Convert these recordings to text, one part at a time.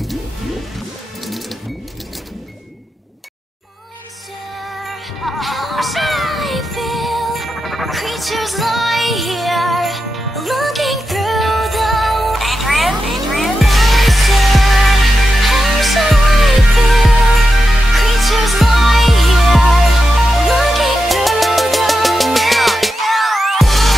Música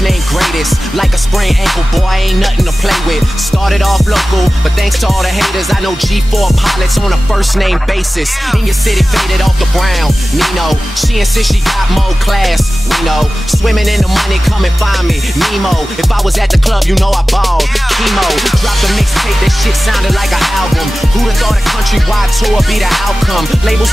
name greatest. Like a sprained ankle, boy, ain't nothing to play with. Started off local, but thanks to all the haters, I know G4 pilots on a first name basis. In your city, faded off the brown. Nino, she insists she got more class. We know, swimming in the money, come and find me. Nemo, if I was at the club, you know I balled. Chemo, dropped a mixtape, that shit sounded like an album. Who'd have thought a countrywide tour be the outcome? Labels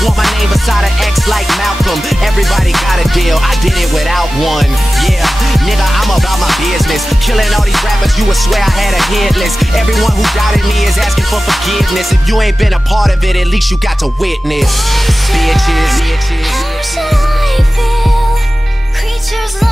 want my name beside an X like Malcolm. Everybody got a deal, I did it without one. Business. Killing all these rappers, you would swear I had a hit list. Everyone who doubted me is asking for forgiveness. If you ain't been a part of it, at least you got to witness. Bitches, bitches. How should I feel? Creatures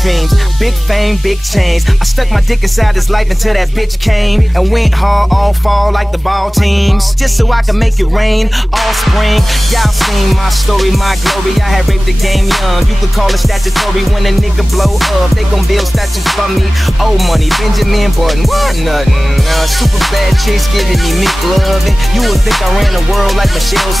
dreams, big fame, big chains. I stuck my dick inside his life until that bitch came and went hard all fall like the ball teams, just so I could make it rain all spring. Y'all seen my story, my glory. I had raped the game young. You could call it statutory when a nigga blow up. They gon' build statues for me. Old money, Benjamin Button, what nothing. Uh, super bad chicks giving me McLovin. You would think I ran the world like Michelle's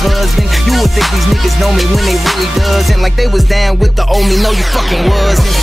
husband. You would think these niggas know me when they really doesn't. Like they was down with the old me. No, you fucking wasn't.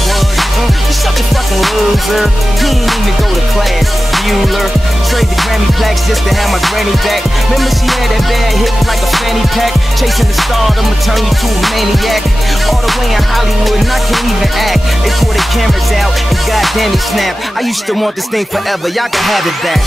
Uh, you such a fucking loser. He ain't even go to class. Bueller. Trade the Grammy plaques just to have my granny back. Remember she had that bad hip like a fanny pack. Chasing the star, I'ma turn you to a maniac. All the way in Hollywood, and I can't even act. They pull their cameras out, and goddamn he snap. I used to want this thing forever, y'all can have it back.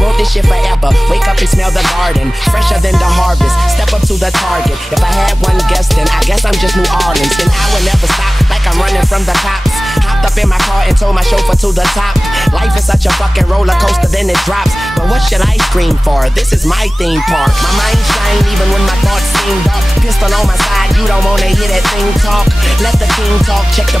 Want this shit forever. Wake up and smell the garden. Fresher than the harvest. Step up to the target. If I had one guess, then I guess I'm just New Orleans. Then I would never stop like I'm running from the cops. Hopped up in my car and told my chauffeur to the top. Life is such a fucking roller coaster, then it drops. What should I scream for? This is my theme park. My mind shine even when my thoughts seem dark. Pistol on my side, you don't wanna hear that thing talk. Let the king talk, check the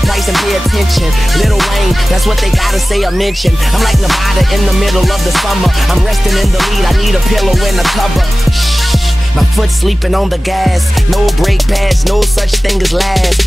price and pay attention. Lil Wayne, that's what they gotta say or mention. I'm like Nevada in the middle of the summer. I'm resting in the lead, I need a pillow and a cover. Shh, my foot sleeping on the gas. No brake pads, no such thing as last.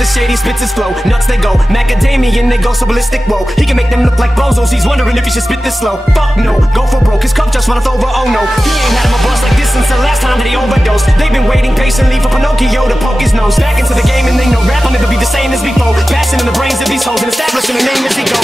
And shady spits his flow. Nuts they go, macadamian they go so ballistic. Whoa, he can make them look like bozos. He's wondering if he should spit this slow. Fuck no, go for broke. His cup just runneth over. Oh no, he ain't had him a bust like this since the last time that he overdosed. They've been waiting patiently for Pinocchio to poke his nose back into the game, and they know rap will never be the same as before. Passing in the brains of these hoes and establishing a name as he goes. Passion